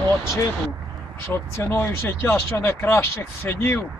отчину, щоб ціною життя що найкращих синів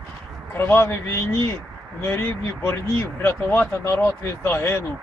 в кровавій війні, в нерівній борні врятувати народ від загину.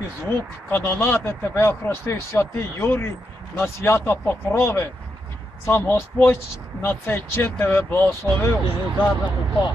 І звук канонади тебе охрестив святий Юрій на свято покрови. Сам Господь на цей чин тебе благословив і ударна упа.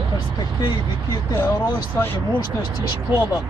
В перспективі віків ти геройства і мужності школа.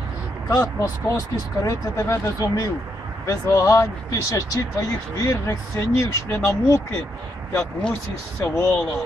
Кат московський скорити тебе не зумів. Без вагань тисячі твоїх вірних синів йшли на муки, як мусі з Севола.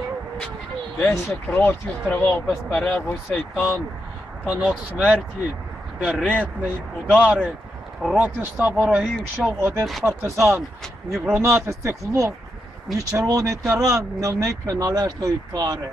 Десять років тривав без перерву цей танк, танок смерті, де ритний, удари. Проти ста ворогів йшов один партизан. Ні брунати з цих лов, ні червоний тиран не вникне належної кари.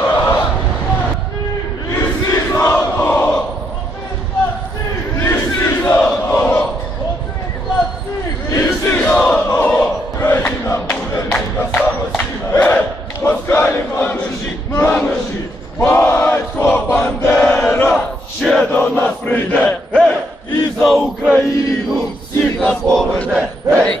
Москалів на ножі, на ножі, батько Бандера ще до нас прийде, Ей! і за Україну всіх нас поведе. Ей!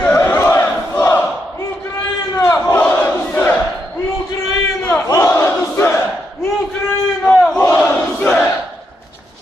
Героям слава! Україна! Понад усе! Україна! Понад усе! Україна! Понад усе!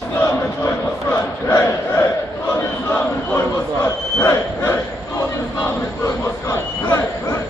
З нами той москаль, гей, гей, хто не з нами той москаль, гей, гей, хто не з нами той москаль, гей, гей.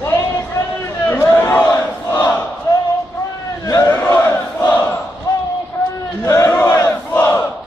Слава Україні! Героям слава! Слава Україні! Героям слава! Слава Україні! Героям слава!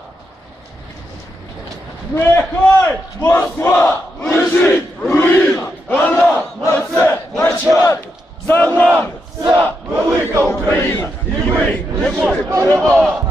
Нехай! Москва лежить руїна, а нам на це начати. За нами вся велика Україна, і ми не можемо перемога.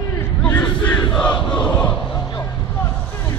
І всі за одного!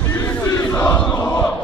І всі за одного!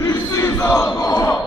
І всі за одного!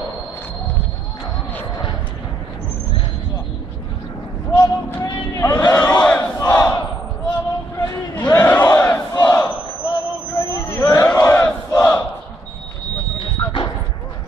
Слава Україні! Героям слава! Слава Україні! Героям слава! Слава Україні! Героям слава!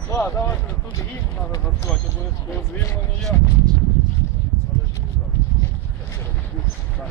Да, давайте тут гімн треба заспівати, обов'язково звільнення я.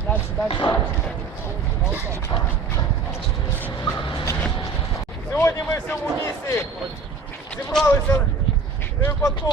Дальше, дальше, Сьогодні ми в цьому місці зібралися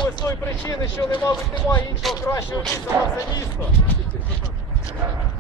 не з тої причини, що не мабуть немає іншого кращого місця на це місто.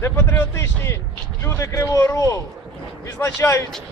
Де патріотичні люди Кривого Рогу відзначають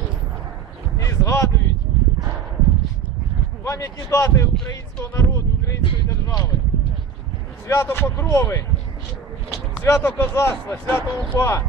і згадують пам'ятні дати українського народу, української держави. Свято Покрови, свято козацтва, свято УПА.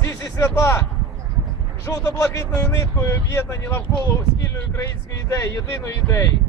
Ці всі свята жовто-блакитною ниткою об'єднані навколо спільної української ідеї, єдиної ідеї,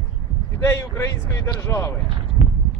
ідеї української держави,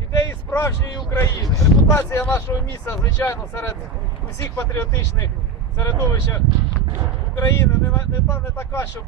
ідеї справжньої України. Репутація нашого міста, звичайно, серед усіх патріотичних середовищах України не, не, не така, щоб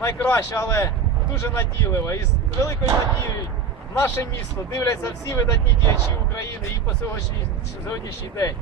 найкраща, але дуже надійлива. І з великою надією наше місто дивляться всі видатні діячі України і по сьогоднішній, сьогоднішній день.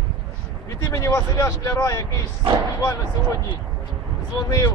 Від імені Василя Шкляра, який буквально сьогодні дзвонив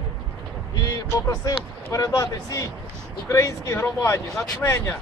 і попросив передати всій українській громаді натхнення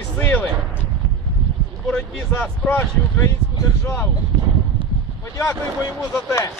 і сили у боротьбі за справжню українську державу. Подякуємо йому за те.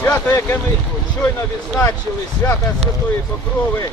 Свято, яке ми щойно відзначили, свято Святої Покрови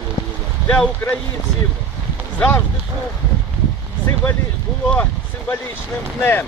для українців завжди був було символічним днем.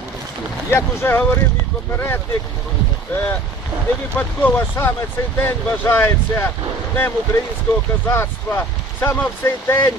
Як уже говорив мій попередник, е, не випадково саме цей день вважається Днем українського козацтва. Саме в цей день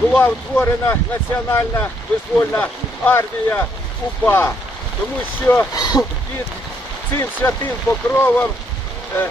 була утворена Національна визвольна армія УПА, тому що під цим святим покровом е,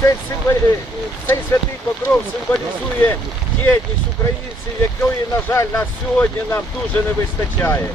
цей, е, цей святий покров символізує єдність українців, якої, на жаль, на сьогодні нам дуже не вистачає.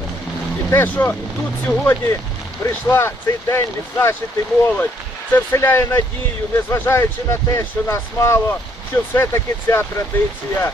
Те, що тут сьогодні прийшла цей день відзначити молодь, це вселяє надію, незважаючи на те, що нас мало, що все-таки ця традиція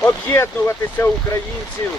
об'єднуватися українців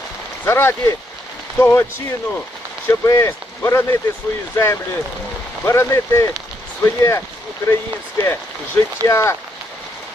заради того чину, щоб боронити свою землю, боронити своє українське життя.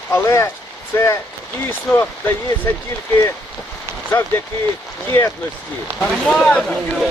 Але це дійсно дається тільки завдяки єдності.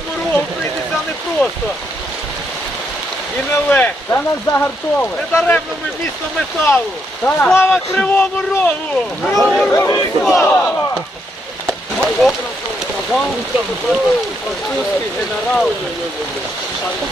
Дорогу прийдеться не просто. І не легко. Та нас загартовує. Не даремно ми місто металу. Слава Кривому Рогу! Слава! французький генерал,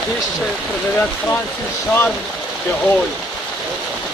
більше президент Франції Шарль де Голь.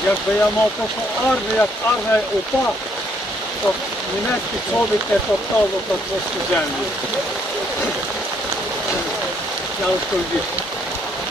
Якби я мав таку армію, як армія УПА, то німецькі чоловік не топтав би французьку землю. Я розповів.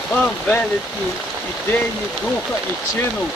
Вам великі ідеї, духа і чину,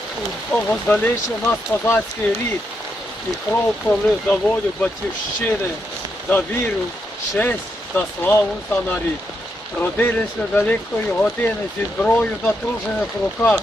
возвеличив нас козацький рід і кров пролив за волю батьківщини, за віру, честь та славу та нарід. Родилися великої години зі зброєю в натружених руках,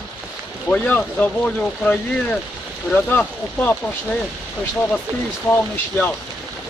в боях за волю України, в рядах УПА пошли, прийшла важкий славний шлях.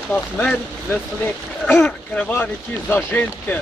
На смерть несли криваві ті зажинки,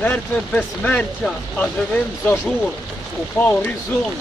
мертвим безсмертя, а живим зажур. Упав Різун,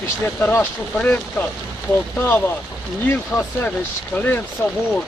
пішли Тарас Чупринка, Полтава, Ніл Хасевич, Клим Савур,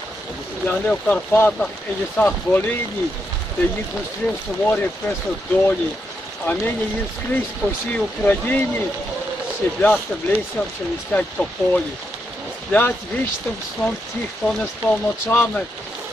лягли в Карпатах і лісах Волині, де їх зустрів суворі писок долі. А нині їм скрізь по всій Україні сіблястим лісям шелестять по полі. Сплять вічним сном ті, хто не спав ночами,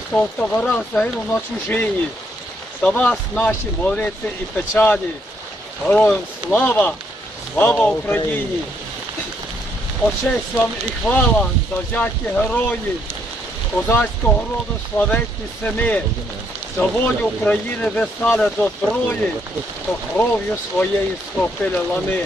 хто в товарах загинув на чужині. За вас наші молитви і печалі. Героям слава, слава Україні! О честь вам і хвала, завзяті герої, козацького роду славетні сини. За волю України ви стали до зброї, то кров'ю своєю схопили лани.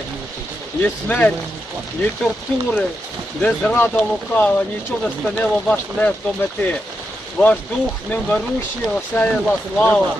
Ні смерть, ні тортури, ні зрада лукава, нічого не спинило ваш лев до мети. Ваш дух невмирущий осяяла слава,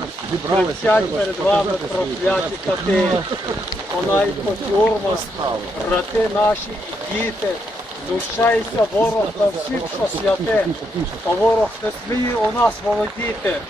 Кричать перед вами прокляті кати. Вона і по тюрмах, брати наші діти. Знущається ворог на всім, що святе, а ворог не сміє у нас володіти.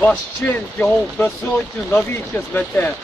Ваш чин його в безодню навіки змете.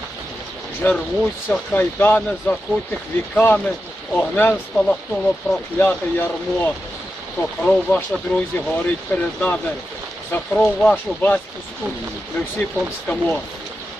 Вже рвуться кайдани, закутих віками, огнем спалахнуло прокляте ярмо. То кров ваша, друзі, горить перед нами. За кров вашу батьківську ми всі помстимо.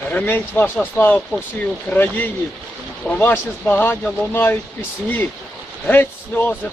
Гремить ваша слава по всій Україні. Про ваші змагання лунають пісні. Геть сльози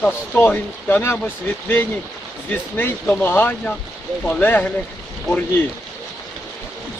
та стогін тянемось віднині, звіснить домагання полеглих в бурні.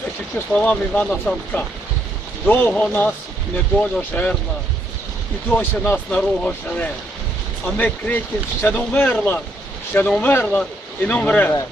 Закінчу словами Івана Франка. Довго нас недоля жерла, і досі нас нарога жере. А ми криків ще не вмерла, ще не вмерла і не вмре.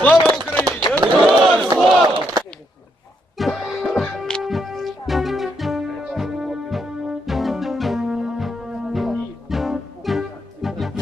Слава Україні!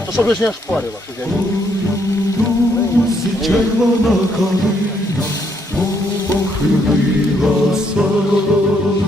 То щоб ж не ошпарила, щоб я червона калина похилилася,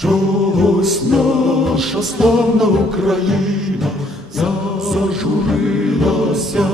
чогось наша славна Україна зажурилася,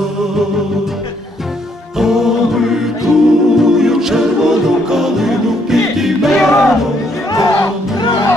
а ми тую червону калину підіймемо,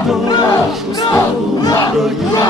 ми нашу славну Україну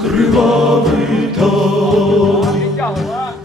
кривавий там.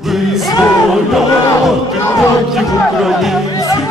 Визволяти братів українців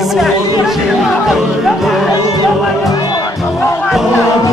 з ворожих Наших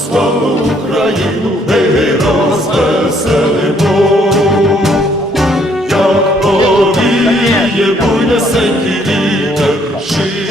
славу Україну гей розвеселимо. Як повіє буйнесенький вітер,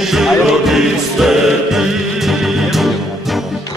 широкий степів,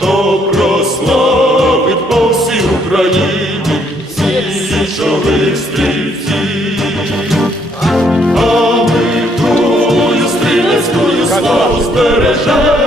то прославить по всій Україні січових стрільців. А ми тую стрілецькою славу збережемо,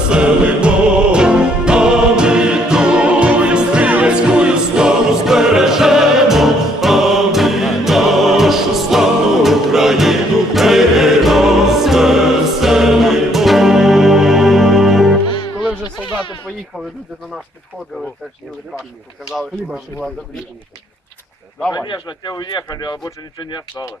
багато поїхали, люди до нас підходили, теж їли кашу, показали, що вона була добріша. Звісно, Давай. конечно, те уехали, а больше нічого не осталось.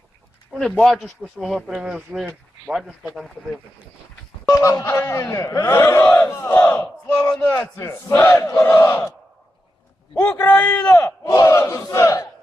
Вони батюшку свого привезли, батюшка там ходив. Слава Україні! Героям! Слава нації! Україна! Понад усе!